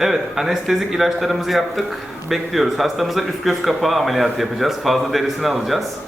Evet, anestezik ilaçlarımızı yaptık. Bekliyoruz. Hastamıza üst göz kapağı ameliyatı yapacağız. Fazla derisini alacağız.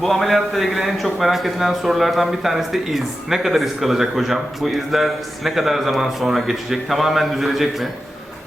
Bu ameliyatla ilgili en çok merak edilen sorulardan bir tanesi de iz. Ne kadar iz kalacak hocam? Bu izler ne kadar zaman sonra geçecek? Tamamen düzelecek mi?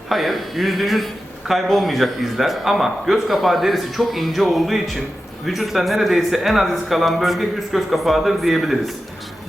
Hayır, %100 kaybolmayacak izler ama göz kapağı derisi çok ince olduğu için vücutta neredeyse en az iz kalan bölge üst göz kapağıdır diyebiliriz.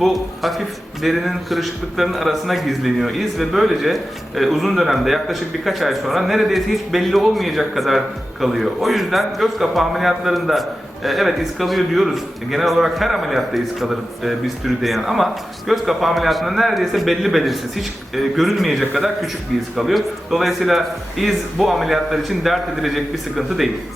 Bu hafif derinin kırışıklıklarının arasına gizleniyor iz ve böylece e, uzun dönemde yaklaşık birkaç ay sonra neredeyse hiç belli olmayacak kadar kalıyor. O yüzden göz kapağı ameliyatlarında e, evet iz kalıyor diyoruz. Genel olarak her ameliyatta iz kalır e, bisturi değen ama göz kapağı ameliyatında neredeyse belli belirsiz, hiç e, görülmeyecek kadar küçük bir iz kalıyor. Dolayısıyla iz bu ameliyatlar için dert edilecek bir sıkıntı değil.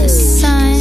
The sun